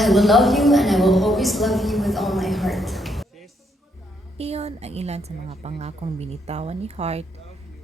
I will love you and I will always love you with all my heart. Iyon ang ilan sa mga pangakong binitawan ni Hart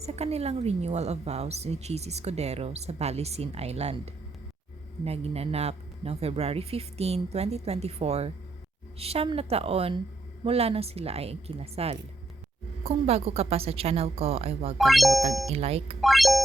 sa kanilang renewal of vows ni Cheese Escudero sa Balisin Island na ginanap noong February 15, 2024, siyam na taon mula nang sila ay kinasal. Kung bago ka pa sa channel ko ay huwag kalimutang i-like,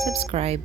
subscribe,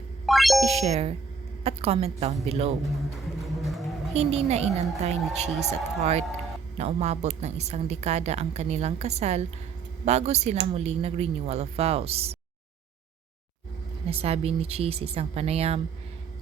i-share, at comment down below. Hindi na inantay ni Cheese at Hart na umabot ng isang dekada ang kanilang kasal bago sila muling nag-renewal of vows. Nasabi ni Cheese sa isang panayam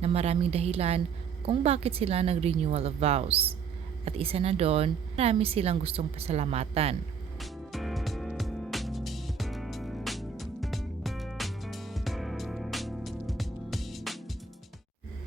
na maraming dahilan kung bakit sila nag-renewal of vows. At isa na doon, marami silang gustong pasalamatan.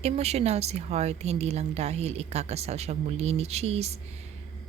Emosyonal si Hart hindi lang dahil ikakasal siyang muli ni Cheese,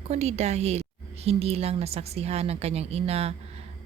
kundi dahil hindi lang nasaksihan ng kanyang ina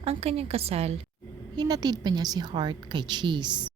ang kanyang kasal, hinatid pa niya si Hart kay Cheese.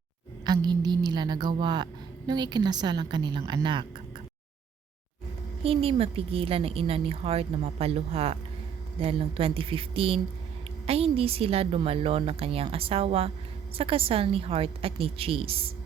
Ang hindi nila nagawa nung ikinasal ang kanilang anak. Hindi mapigilan ng ina ni Hart na mapaluha dahil noong 2015 ay hindi sila dumalo ng kanyang asawa sa kasal ni Hart at ni Cheese.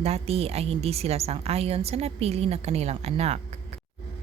Dati ay hindi sila sang-ayon sa napili ng kanilang anak.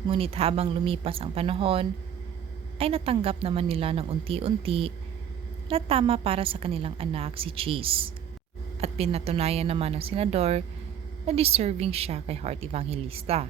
Ngunit habang lumipas ang panahon, ay natanggap naman nila ng unti-unti na tama para sa kanilang anak si Cheese. At pinatunayan naman ng senador na deserving siya kay Heart Evangelista.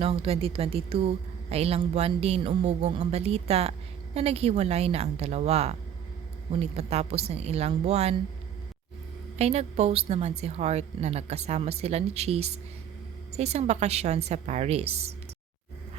Noong 2022 ay ilang buwan din umugong ang balita na naghiwalay na ang dalawa. Ngunit matapos ng ilang buwan, ay nag-post naman si Hart na nagkasama sila ni Cheese sa isang bakasyon sa Paris.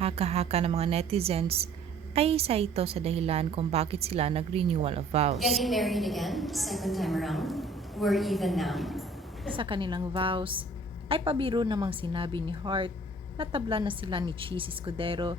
Haka-haka ng mga netizens ay isa ito sa dahilan kung bakit sila nag-renewal of vows. Getting married again, second time around. We're even now. Sa kanilang vows, ay pabiro namang sinabi ni Hart na tabla na sila ni Cheese Escudero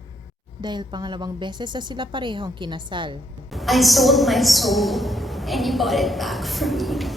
dahil pangalawang beses na sila parehong kinasal. I sold my soul and you bought it back for me.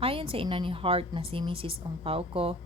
Ayon sa ina ni Hart na si Mrs. Ong Pauco,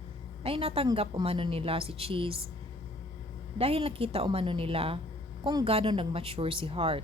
ay natanggap umano nila si Cheese dahil nakita umano nila kung gano'n nag-mature si Hart.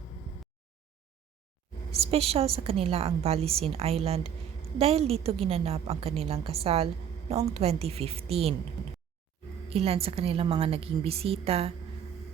Special sa kanila ang Balisin Island dahil dito ginanap ang kanilang kasal noong 2015. Ilan sa kanilang mga naging bisita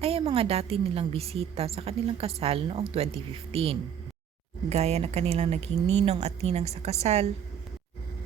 ay ang mga dati nilang bisita sa kanilang kasal noong 2015. Gaya na kanilang naging ninong at ninang sa kasal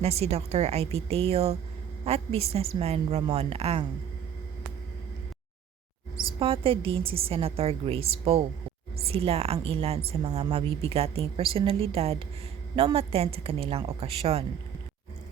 na si Dr. Ivy Teo at businessman Ramon Ang. Spotted din si Senator Grace Poe. Sila ang ilan sa mga mabibigating personalidad na umattend sa kanilang okasyon.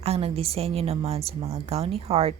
Ang nagdisenyo naman sa mga gown ni Hart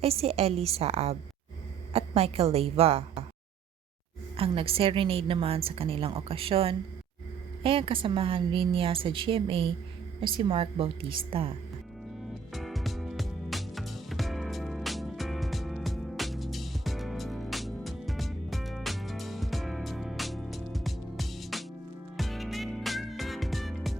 ay si Ellie Saab at Michael Leyva. Ang nag-serenade naman sa kanilang okasyon ay ang kasamahan rin niya sa GMA na si Mark Bautista.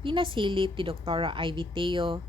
Pinasilip ni Dr. Ivy Teo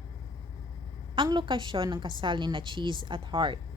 ang lokasyon ng kasal ni na Cheese at Hart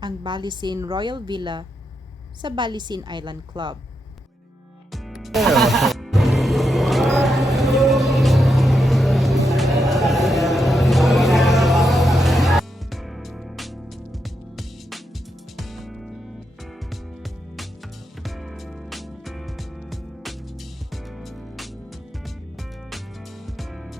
ang Balisin Royal Villa sa Balisin Island Club.